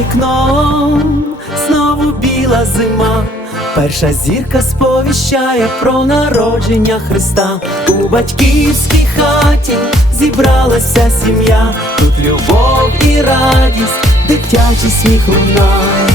вікном знову біла зима. Перша зірка сповіщає про народження Христа. У батьківській хаті зібралася сім'я. Тут любов і радість, дитячий сміх лунає.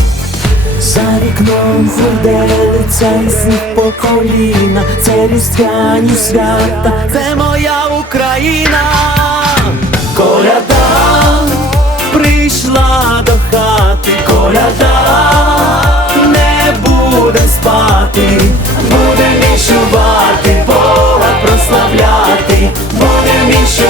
За вікном хурделиця і сніг по коліна, це різдвяні свята, це моя Україна,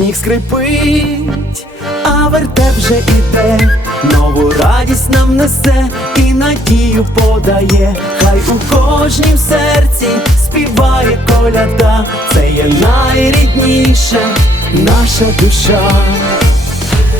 Сніг скрипить, а вертеп вже іде, нову радість нам несе і надію подає, хай у кожнім серці співає коляда, це є найрідніше наша душа.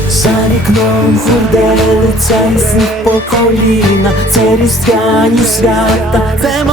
За вікном хурделиця і сніг по коліна, це різдвяні свята, це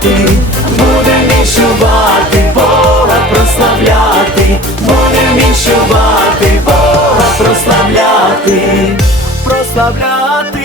спати, буде віщувати, Бога прославляти, буде віщувати, Бога прославляти, прославляти.